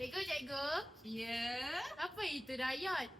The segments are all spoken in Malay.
Cikgu, cikgu. Ya. Apa itu dayot?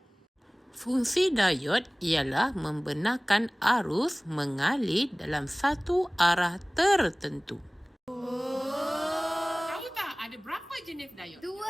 Fungsi diod ialah membenarkan arus mengalir dalam satu arah tertentu. Tahu tak ada berapa jenis diod? Dua.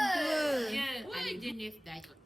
Ya, ada jenis diod.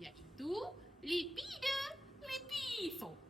Iaitu lipida, lipiso.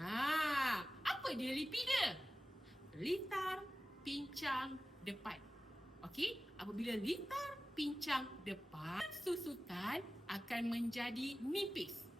Ah, apa dia lipida? Litar pincang depan. Okey, apabila litar pincang depan, susutan akan menjadi nipis.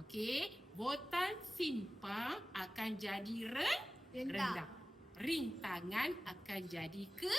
Okey, botan simpang akan jadi ren, rendah. Rintangan akan jadi ke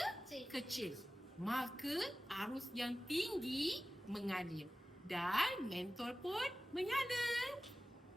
kecil. Maka arus yang tinggi mengalir dan mentol pun menyala.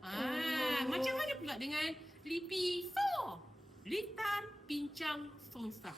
Ah, Oh. macam mana pula dengan lipiso? Litar pincang sonsa.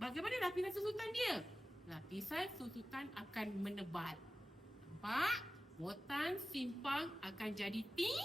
Bagaimana lapisan susutan dia? Lapisan susutan akan menebal. Nampak? Botan simpang akan jadi ting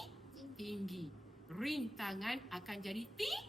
tinggi. Rintangan akan jadi ting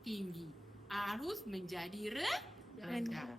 tinggi. Arus menjadi re rendah.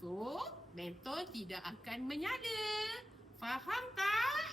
So, mentol tidak akan menyala. Faham tak?